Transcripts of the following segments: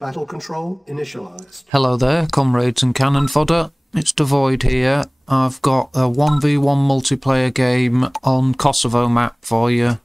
Battle control initialized. Hello there, comrades and cannon fodder. It's Dvoid here. I've got a 1v1 multiplayer game on Kosovo map for you.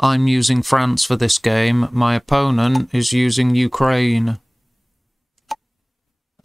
I'm using France for this game. My opponent is using Ukraine.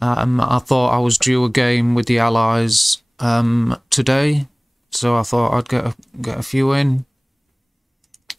Um, I thought I was due a game with the Allies um, today, so I thought I'd get a, get a few in.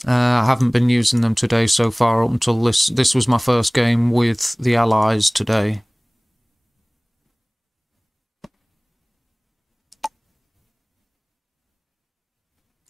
Uh, I haven't been using them today so far up until this. This was my first game with the Allies today.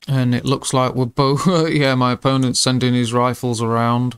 And it looks like we're both... yeah, my opponent's sending his rifles around.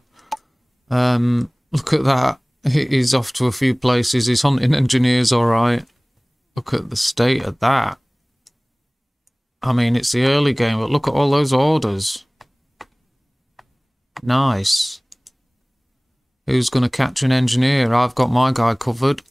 Um, look at that. He's off to a few places. He's hunting engineers alright. Look at the state of that. I mean, it's the early game, but look at all those orders. Nice. Who's going to catch an engineer? I've got my guy covered.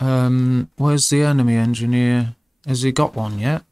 Um, where's the enemy engineer? Has he got one yet?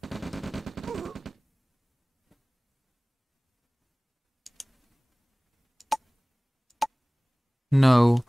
No,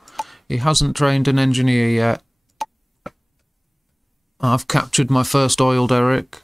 he hasn't trained an engineer yet. I've captured my first oil derrick.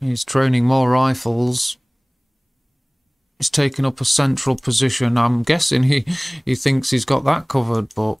He's training more rifles. He's taken up a central position. I'm guessing he, he thinks he's got that covered, but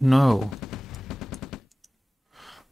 no.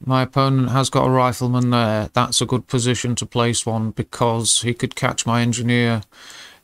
My opponent has got a rifleman there. That's a good position to place one because he could catch my engineer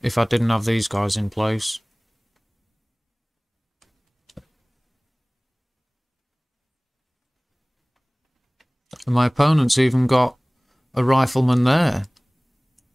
if I didn't have these guys in place. And my opponent's even got a rifleman there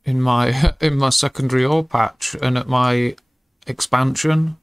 in my in my secondary ore patch and at my expansion.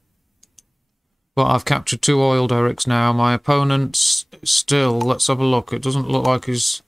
But I've captured two oil derricks now. My opponent's still, let's have a look. It doesn't look like he's...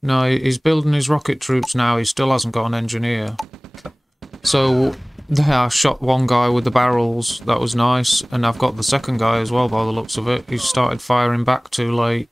No, he's building his rocket troops now. He still hasn't got an engineer. So, there, I shot one guy with the barrels. That was nice. And I've got the second guy as well, by the looks of it. He started firing back too late.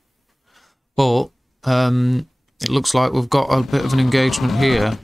But, um, it looks like we've got a bit of an engagement here.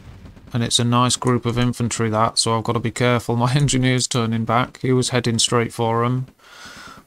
And it's a nice group of infantry, that, so I've got to be careful. My engineer's turning back. He was heading straight for him.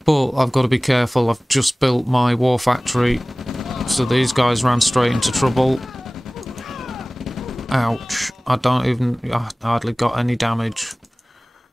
But I've got to be careful. I've just built my war factory. So these guys ran straight into trouble. Ouch. I don't even... I hardly got any damage.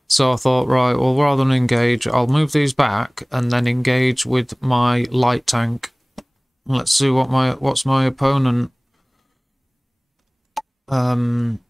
So I thought, right, well, rather than engage, I'll move these back and then engage with my light tank. Let's see what my what's my opponent um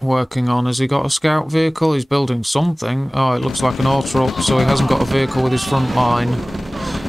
working on? Has he got a scout vehicle? He's building something. Oh, it looks like an auto so he hasn't got a vehicle with his front line.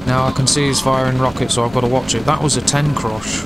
Now I can see he's firing rockets, so I've got to watch it. That was a 10 crush.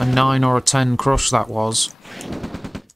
A 9 or a 10 crush that was.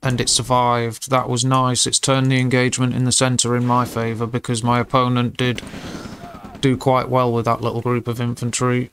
And it survived. That was nice. It's turned the engagement in the centre in my favour because my opponent did do quite well with that little group of infantry.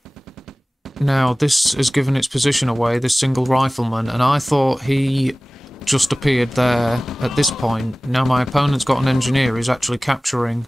Now, this has given its position away, this single rifleman, and I thought he just appeared there at this point. Now my opponent's got an engineer he's actually capturing.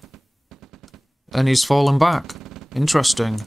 And he's fallen back. Interesting.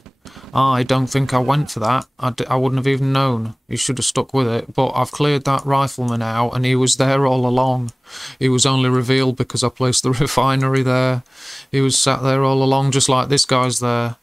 I don't think I went for that. I d I wouldn't have even known. He should have stuck with it. But I've cleared that rifleman out and he was there all along. He was only revealed because I placed the refinery there. He was sat there all along just like this guy's there.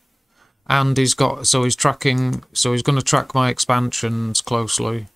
And he's got, so he's tracking, so he's going to track my expansions closely.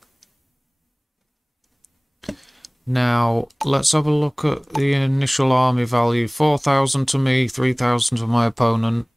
Now, let's have a look at the initial army value. 4,000 to me, 3,000 to my opponent.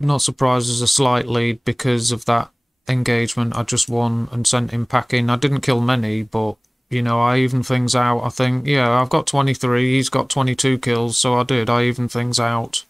Not surprised there's a slight lead because of that engagement. I just won and sent him packing. I didn't kill many, but, you know, I even things out. I think, yeah, I've got 23, he's got 22 kills, so I did. I even things out,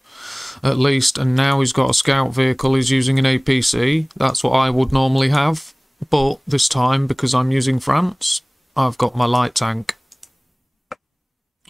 at least. And now he's got a scout vehicle, he's using an APC. That's what I would normally have. But this time, because I'm using France, I've got my light tank.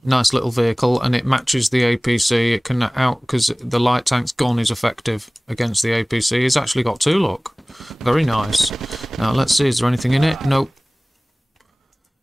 Nice little vehicle, and it matches the APC. It can out, because the light tank's gone is effective against the APC. It's actually got two, look. Very nice. Now, let's see, is there anything in it? Nope.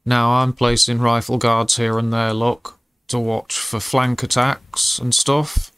Now, I'm placing rifle guards here and there, look, to watch for flank attacks and stuff.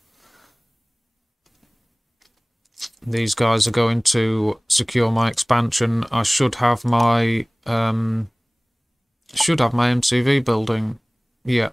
These guys are going to secure my expansion. I should have my um, Should have my MCV building. Yeah.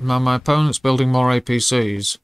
Now my opponent's building more APCs.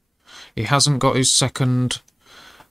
He hasn't got his second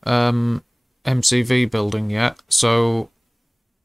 um, MCV building yet, so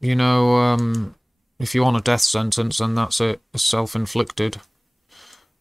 you know, um, if you want a death sentence, then that's it. Self-inflicted.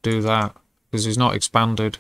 Do that because he's not expanded.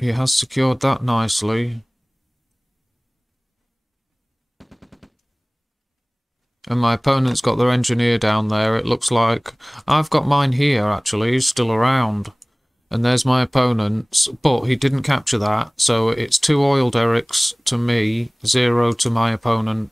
He has secured that nicely. And my opponent's got their engineer down there. It looks like I've got mine here actually. He's still around. And there's my opponent's, but he didn't capture that. So it's two oil derricks to me, zero to my opponent.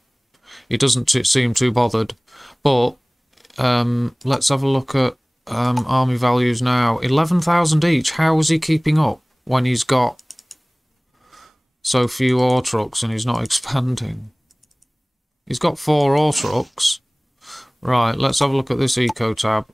He doesn't seem too bothered. But um, let's have a look at um, army values now. 11,000 each. How is he keeping up when he's got so few ore trucks and he's not expanding? He's got four ore trucks. Right, let's have a look at this eco tab.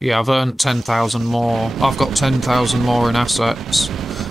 Yeah, I've earned 10,000 more. I've got 10,000 more in assets.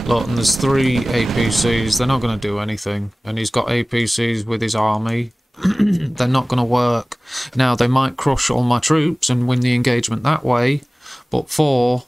Look, and there's three APCs. They're not going to do anything. And he's got APCs with his army. They're not going to work. Now, they might crush all my troops and win the engagement that way. But four,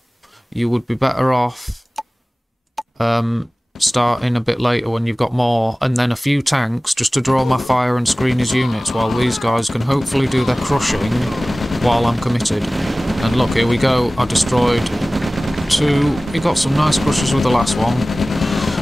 you would be better off um, starting a bit later when you've got more, and then a few tanks just to draw my fire and screen his units while these guys can hopefully do their crushing while I'm committed. And look, here we go. I destroyed two. He got some nice crushes with the last one.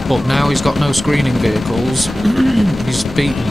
But now he's got no screening vehicles. he's beaten.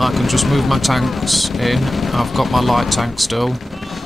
I can just move my tanks in. I've got my light tank still.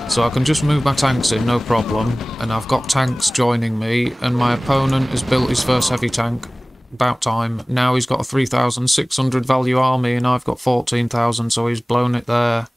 So I can just move my tanks in, no problem. And I've got tanks joining me. And my opponent has built his first heavy tank about time. Now he's got a 3,600 value army and I've got 14,000, so he's blown it there.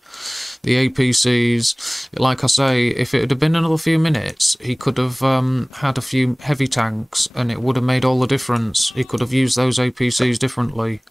The APCs, like I say, if it had been another few minutes, he could have um, had a few heavy tanks and it would have made all the difference. He could have used those APCs differently.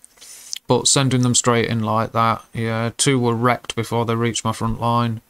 But sending them straight in like that, yeah, two were wrecked before they reached my front line.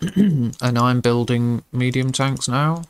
and I'm building medium tanks now.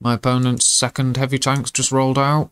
My opponent's second heavy tanks just rolled out.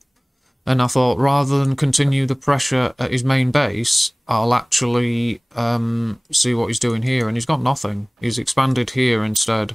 And I thought, rather than continue the pressure at his main base, I'll actually um, see what he's doing here. And he's got nothing. He's expanded here instead.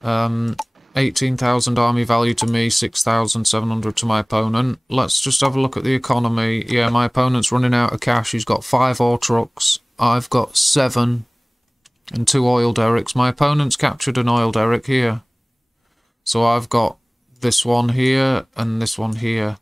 Um, 18,000 army value to me, 6,700 to my opponent. Let's just have a look at the economy. Yeah, my opponent's running out of cash. He's got five ore trucks. I've got seven and two oil derricks. My opponent's captured an oil derrick here. So I've got this one here and this one here.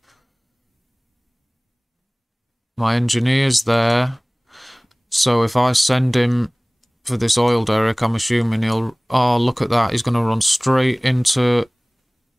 My engineer's there. So if I send him for this oil derrick, I'm assuming he'll... Oh, look at that. He's going to run straight into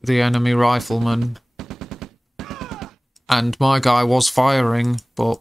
the enemy rifleman. And my guy was firing, but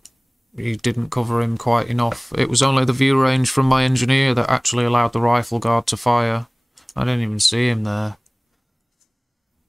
he didn't cover him quite enough. It was only the view range from my engineer that actually allowed the rifle guard to fire. I didn't even see him there.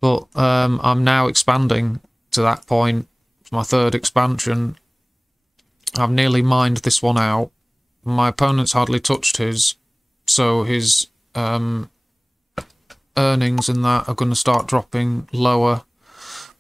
But um, I'm now expanding to that point. It's my third expansion. I've nearly mined this one out. My opponent's hardly touched his, so his um, earnings and that are going to start dropping lower.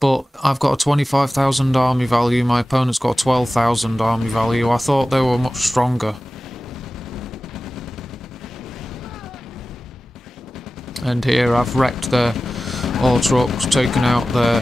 But I've got a 25,000 army value, my opponent's got a 12,000 army value. I thought they were much stronger. And here I've wrecked their ore truck's taken out there.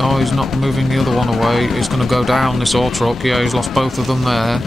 Oh, he's not moving the other one away. He's going to go down, this ore truck. Yeah, he's lost both of them there.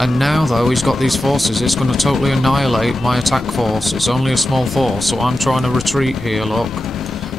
And now, though, he's got these forces. It's going to totally annihilate my attack force. It's only a small force, so I'm trying to retreat here, look.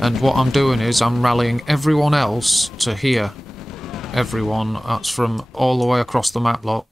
And what I'm doing is I'm rallying everyone else to here. Everyone. That's from all the way across the map, look.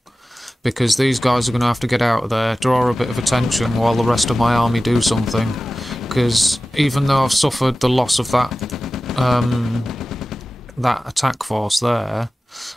Because these guys are going to have to get out of there, draw a bit of attention while the rest of my army do something because even though I've suffered the loss of that um, that attack force there,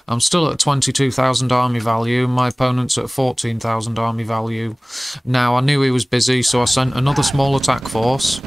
I'm still at 22,000 army value. My opponent's at 14,000 army value. Now, I knew he was busy, so I sent another small attack force.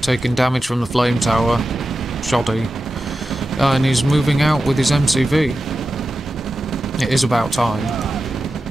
Taking damage from the flame tower. Shoddy. Uh, and he's moving out with his MCV. It is about time.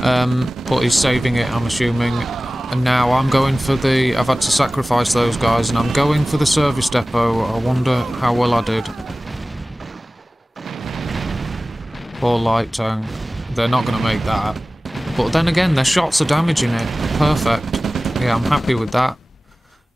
Um, but he's saving it, I'm assuming. And now I'm going for the... I've had to sacrifice those guys, and I'm going for the service depot. I wonder how well I did. Poor light tank. They're not going to make that. But then again, their shots are damaging it. Perfect. Yeah, I'm happy with that.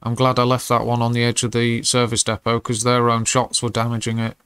I'm glad I left that one on the edge of the service depot because their own shots were damaging it.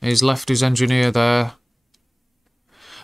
He's left his engineer there.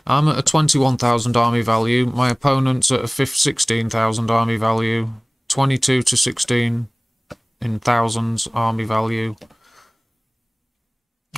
I'm at a 21,000 army value. My opponent's at a 16,000 army value. 22 to 16 in thousands army value.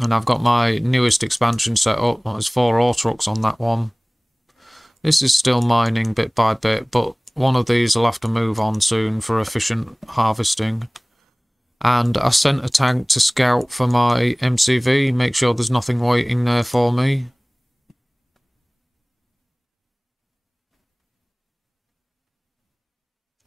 And I've got my newest expansion set up. There's four ore trucks on that one. This is still mining bit by bit, but one of these will have to move on soon for efficient harvesting. And I sent a tank to scout for my MCV, make sure there's nothing waiting there for me.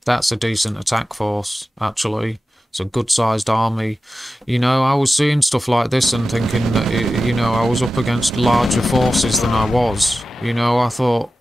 That's a decent attack force, actually. It's a good-sized army. You know, I was seeing stuff like this and thinking that, it, you know, I was up against larger forces than I was. You know, I thought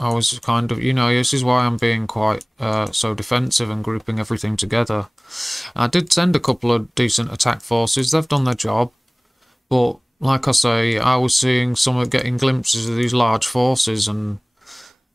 I was kind of, you know, this is why I'm being quite uh, so defensive and grouping everything together. I did send a couple of decent attack forces. They've done their job. But, like I say, I was seeing some of getting glimpses of these large forces and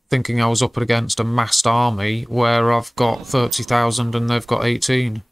thinking I was up against a massed army where I've got 30,000 and they've got 18.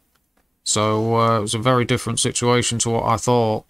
So uh, it was a very different situation to what I thought.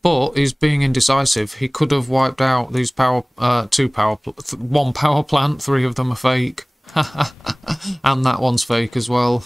But he's being indecisive. He could have wiped out these power, uh, two power, one power plant. Three of them are fake, and that one's fake as well.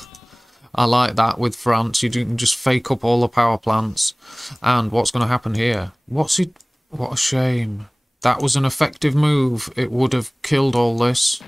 I like that with France. You can just fake up all the power plants. And what's going to happen here? What's he? What a shame. That was an effective move. It would have killed all this.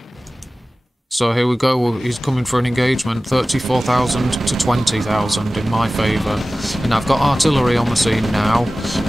So here we go, he's coming for an engagement, 34,000 to 20,000 in my favour. And I've got artillery on the scene now,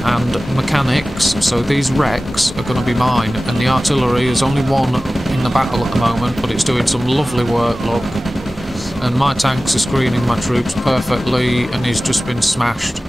and mechanics, so these wrecks are going to be mine. And the artillery is only one in the battle at the moment, but it's doing some lovely work, look. And my tanks are screening my troops perfectly, and he's just been smashed.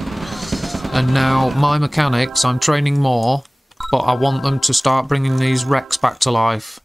And now, my mechanics, I'm training more, but I want them to start bringing these wrecks back to life.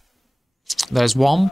There's one.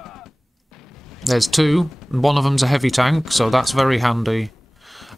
There's two, one of them's a heavy tank, so that's very handy.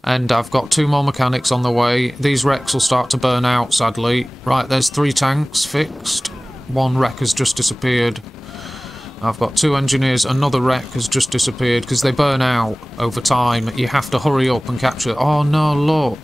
And I've got two more mechanics on the way. These wrecks will start to burn out, sadly. Right, there's three tanks fixed. One wreck has just disappeared. I've got two engineers. Another wreck has just disappeared because they burn out over time. You have to hurry up and capture... Oh, no, look.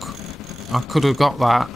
I could have got that.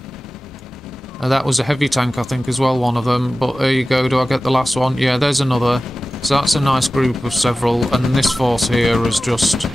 Uh, that was a heavy tank, I think, as well, one of them. But there you go. Do I get the last one? Yeah, there's another. So that's a nice group of several, and this force here has just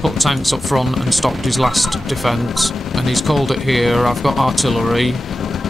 put tanks up front and stopped his last defence. And he's called it here. I've got artillery,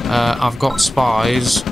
uh, I've got spies,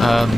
um,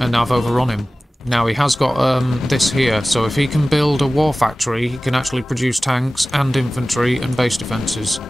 and I've overrun him. Now he has got um, this here, so if he can build a war factory, he can actually produce tanks and infantry and base defences.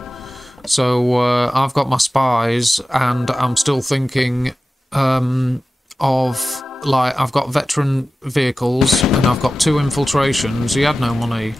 So uh, I've got my spies, and I'm still thinking um, of like I've got veteran vehicles and I've got two infiltrations. He had no money.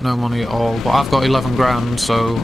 No money at all. But I've got 11 grand, so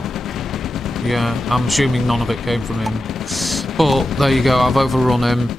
yeah, I'm assuming none of it came from him. But there you go, I've overrun him.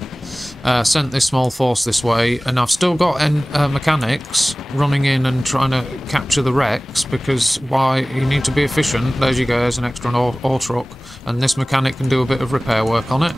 Uh, sent this small force this way, and I've still got uh, mechanics running in and trying to capture the wrecks because why you need to be efficient. There you go, there's an extra ore truck, and this mechanic can do a bit of repair work on it.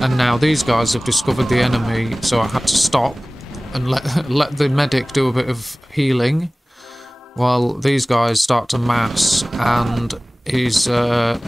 And now these guys have discovered the enemy, so I had to stop and let, let the medic do a bit of healing while these guys start to mass and he's, uh,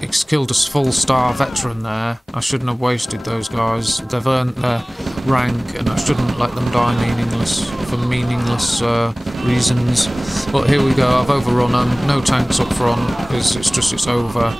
he's killed a full star veteran there. I shouldn't have wasted those guys. They've earned their rank and I shouldn't let them die meaningless for meaningless uh, reasons. But here we go, I've overrun them. No tanks up front because it's just it's over.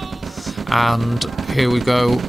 And here we go,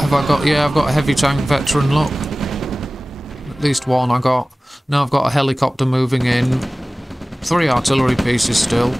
have I got? Yeah, I've got a heavy tank veteran, look. At least one I got. Now I've got a helicopter moving in. Three artillery pieces still.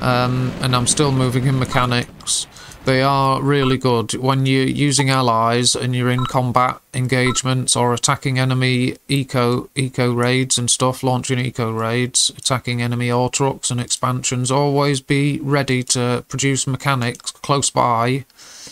Um, and I'm still moving in mechanics. They are really good. When you're using allies and you're in combat engagements or attacking enemy eco eco raids and stuff, launching eco raids, attacking enemy ore trucks and expansions, always be ready to produce mechanics close by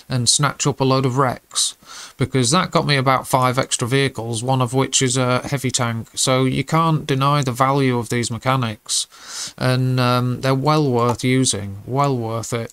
and snatch up a load of wrecks because that got me about five extra vehicles, one of which is a heavy tank. So you can't deny the value of these mechanics, and um, they're well worth using, well worth it.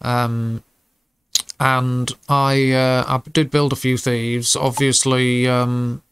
Um, and I uh, I did build a few thieves. Obviously, um,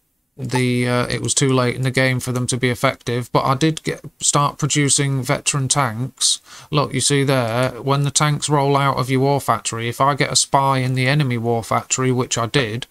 the uh, it was too late in the game for them to be effective but I did get start producing veteran tanks. Look you see there when the tanks roll out of your war factory if I get a spy in the enemy war factory which I did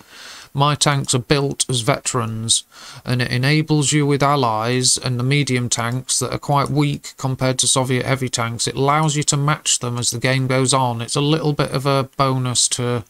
my tanks are built as veterans and it enables you with allies and the medium tanks that are quite weak compared to Soviet heavy tanks. It allows you to match them as the game goes on. It's a little bit of a bonus to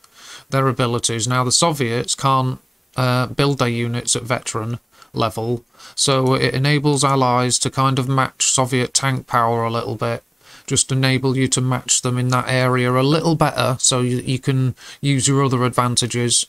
their abilities. Now the Soviets can't uh, build their units at veteran level, so it enables allies to kind of match Soviet tank power a little bit. Just enable you to match them in that area a little better, so you, you can use your other advantages,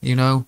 you know,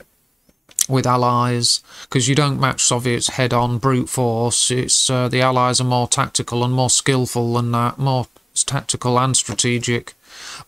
with allies, because you don't match Soviets head-on brute force. It's uh, the allies are more tactical and more skillful than that, more tactical and strategic.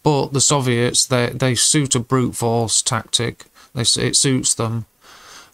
But the Soviets, they they suit a brute force tactic it suits them.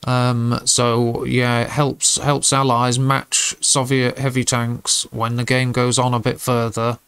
Um, so yeah, it helps helps allies match Soviet heavy tanks when the game goes on a bit further.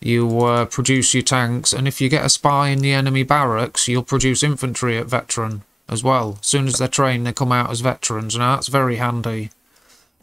You uh, produce your tanks, and if you get a spy in the enemy barracks, you'll produce infantry at veteran as well. As soon as they're trained, they come out as veterans. Now that's very handy.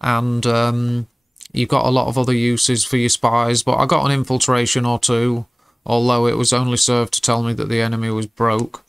And um, you've got a lot of other uses for your spies, but I got an infiltration or two, although it was only served to tell me that the enemy was broke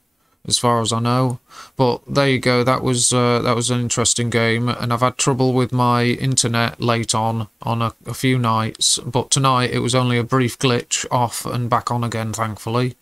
as far as I know. But there you go. That was uh, that was an interesting game, and I've had trouble with my internet late on on a, a, few nights. But tonight it was only a brief glitch off and back on again, thankfully.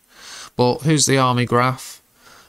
But here's the army graph.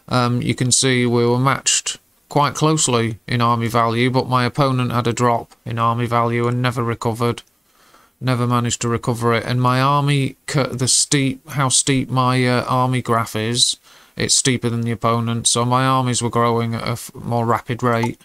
Um, you can see we were matched quite closely in army value, but my opponent had a drop in army value and never recovered. Never managed to recover it, and my army, the steep, how steep my uh, army graph is, it's steeper than the opponent, so my armies were growing at a more rapid rate.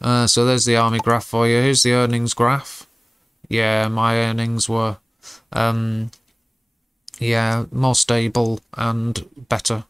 Uh, so there's the army graph for you. Here's the earnings graph. Yeah, my earnings were, um, yeah, more stable and better.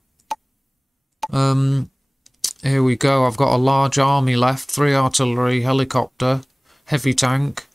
Um, here we go. I've got a large army left. Three artillery, helicopter, heavy tank.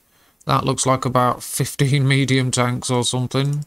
That looks like about 15 medium tanks or something.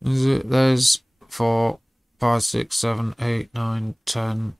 There's four, five, six, seven, eight, nine, ten.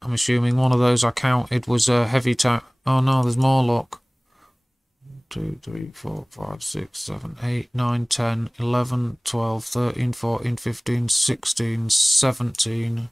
I'm assuming one of those I counted was a heavy tank. Oh no, there's more, look. Two, three, four, five, six, seven, eight, nine, ten, eleven, twelve, thirteen, fourteen, fifteen, sixteen, seventeen.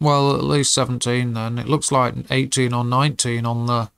Well, at least 17 then. It looks like 18 or 19 on the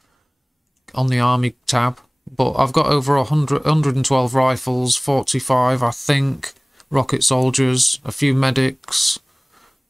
on the army tab. But I've got over 100, 112 rifles, 45, I think, rocket soldiers, a few medics,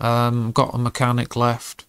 um, got a mechanic left.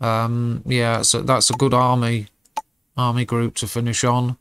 Um, yeah, so that's a good army, army group to finish on.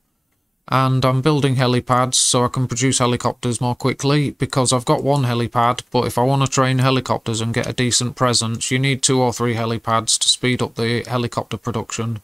And I'm building helipads so I can produce helicopters more quickly because I've got one helipad, but if I want to train helicopters and get a decent presence, you need two or three helipads to speed up the helicopter production.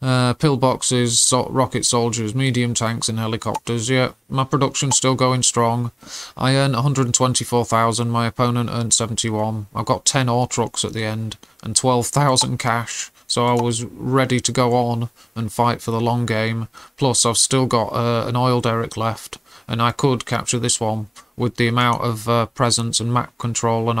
Uh, pillboxes, rocket soldiers, medium tanks and helicopters. Yeah, my production's still going strong. I earned 124,000, my opponent earned 71. I've got 10 ore trucks at the end and 12,000 cash. So I was ready to go on and fight for the long game. Plus I've still got uh, an oil derrick left and I could capture this one with the amount of uh, presence and map control and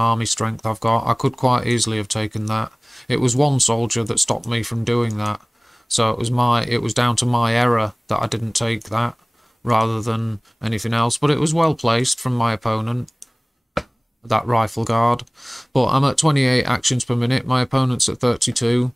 army strength I've got. I could quite easily have taken that. It was one soldier that stopped me from doing that. So it was my it was down to my error that I didn't take that rather than anything else. But it was well placed from my opponent, that rifle guard. But I'm at 28 actions per minute. My opponent's at 32.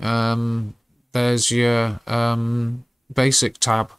Um, there's your um, basic tab.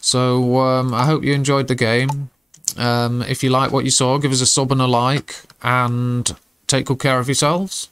So um, I hope you enjoyed the game. Um, if you like what you saw, give us a sub and a like, and take good care of yourselves.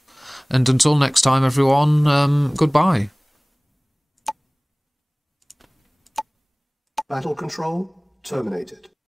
And until next time, everyone, um, goodbye. Battle control terminated.